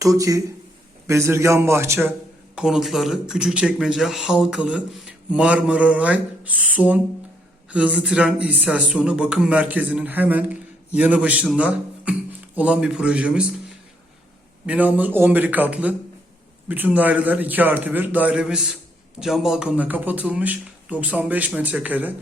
TOKİ, Bezirgan Bahçe konutları, Küçükçekmece, Halkalı, Marmara Ray, son hızlı tren istasyonu bakım merkezinin hemen yanı başında olan bir projemiz. Binamız 11 katlı. Bütün daireler 2 artı 1. Dairemiz cam balkonla kapatılmış. 95 metrekare.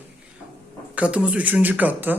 Katımız 3. katta.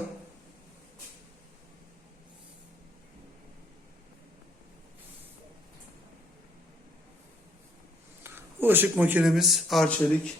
Bulaşık makinemiz Arçelik.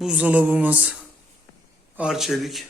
Buzdolabımız Arçelik.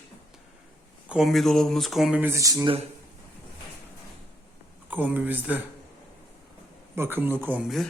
Kombi dolabımız kombimiz içinde. Kombimizde bakımlı kombi.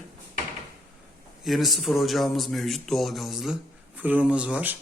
Yeni sıfır ocağımız mevcut doğalgazlı. Fırınımız var.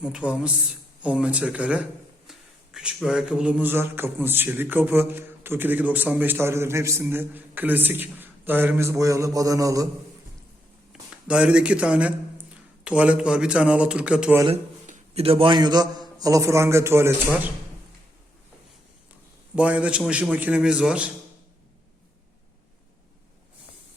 Mutfağımız 10 metrekare. Küçük bir ayakkabılığımız var. Kapımız çelik kapı. Toki'deki 95 dairelerin hepsinde klasik dairemiz boyalı, badanalı. Dairede iki tane tuvalet var. Bir tane alaturka tuvalet. Bir de banyoda alafranga tuvalet var. Banyoda çamaşır makinemiz var.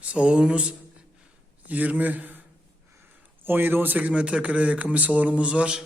Salonumuz 20 17-18 metrekareye yakın bir salonumuz var.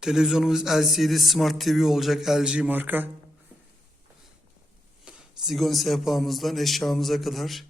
Televizyonumuz LCD Smart TV olacak LG marka. Zigon sehpamızdan eşyamıza kadar.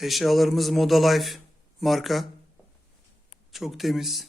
Eşyalarımız Moda Life marka. Çok temiz.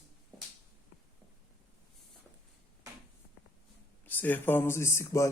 Sehpamız istikbal.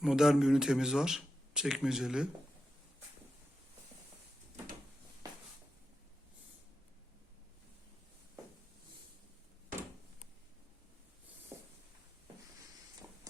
Modern bir ünitemiz var. Çekmeceli.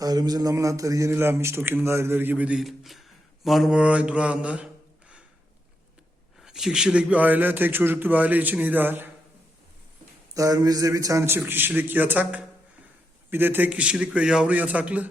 Dairemizin laminatları yenilenmiş. Toki'nin daireleri gibi değil. Marmaray durağında. İki kişilik bir aile, tek çocuklu bir aile için ideal. Dairemizde bir tane çift kişilik yatak, bir de tek kişilik ve yavru yataklı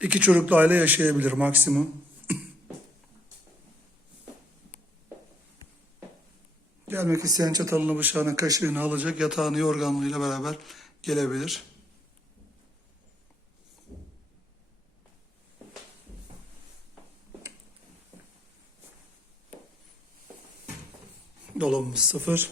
iki çocuklu aile yaşayabilir maksimum. Gelmek isteyen çatalını, bıçağını, kaşığını alacak, yatağını, yorganlığıyla beraber gelebilir. Dolabımız sıfır.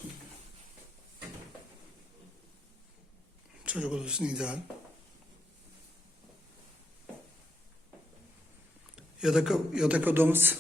Çocuk odası ideal. Yatak, yatak odamız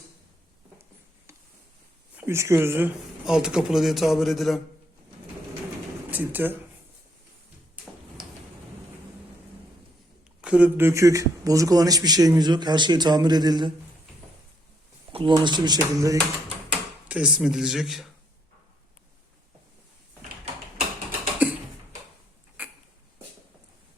üç gözlü, altı kapılı diye tabir edilen tipte. Kırık, dökük, bozuk olan hiçbir şeyimiz yok. Her şey tamir edildi. Kullanışlı bir şekilde teslim edilecek.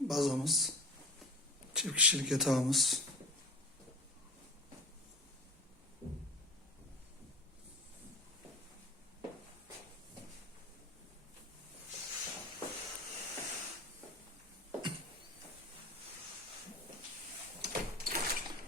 Bazamız, çift kişilik yatağımız.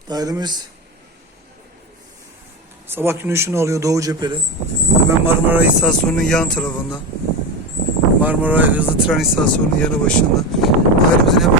Dairemiz sabah güneşini alıyor Doğu cepheli. Hemen Marmara İstasyonu'nun yan tarafında. Marmara hızlı tren istasyonunun yanı başında. Dairemizin hemen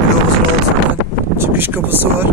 bloğumuzun altında çıkış kapısı var.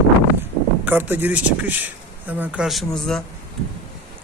Kartla giriş çıkış. Hemen karşımızda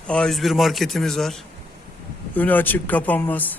A101 marketimiz var. Önü açık kapanmaz.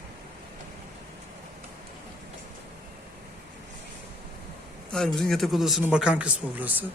Dairemizin yatak odasının bakan kısmı burası.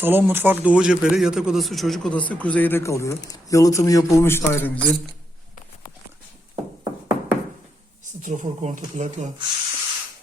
Salon mutfak doğu cepheli, yatak odası çocuk odası kuzeyde kalıyor. Yalıtımı yapılmış dairemizin. Strafor kontraplakla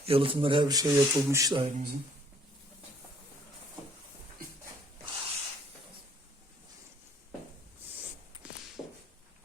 yalıtımlar her şey yapılmış dairemizin.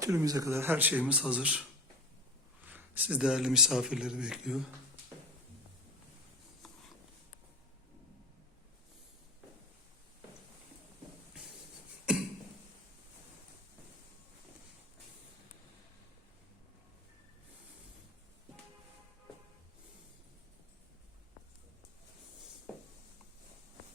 Türümüze kadar her şeyimiz hazır. Siz değerli misafirleri bekliyor.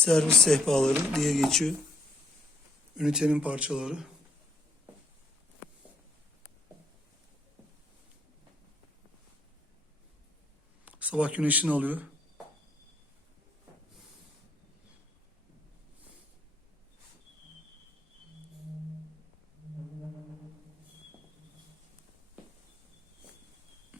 Servis sehpaları diye geçiyor. Ünitenin parçaları. Sabah güneşini alıyor.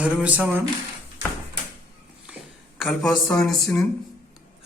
Dairemiz hemen Kalp Hastanesi'nin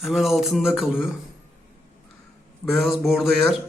hemen altında kalıyor. Beyaz borda yer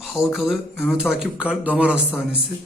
Halkalı Mehmet Akif Kalp Damar Hastanesi.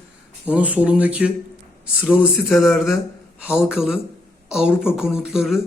Onun solundaki sıralı sitelerde Halkalı Avrupa Konutları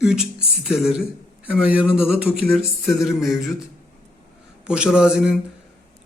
3 siteleri. Hemen yanında da Tokileri siteleri mevcut. Boş arazinin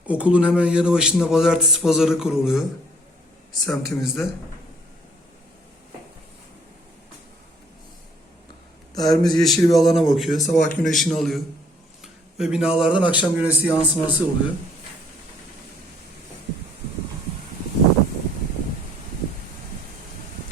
okulun hemen yanı başında pazartesi pazarı kuruluyor semtimizde. Dairemiz yeşil bir alana bakıyor. Sabah güneşini alıyor. Ve binalardan akşam güneşi yansıması oluyor.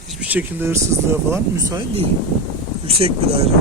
Hiçbir şekilde hırsızlığa falan müsait değil. Yüksek bir daire.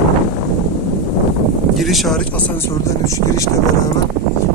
Giriş hariç asansörden 3 girişle beraber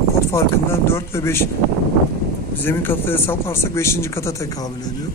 kod farkından 4 ve 5 zemin katı hesaplarsak 5. kata tekabül ediyor.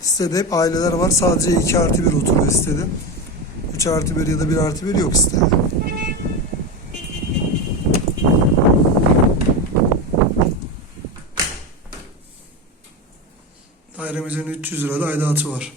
Sitede hep aileler var. Sadece 2 artı 1 oturuyor sitede. 3 artı 1 ya da 1 artı 1 yok sitede. Dairemizin 300 lirada aidatı var.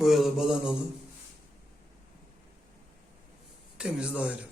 Boyalı, balanalı. Temiz daire.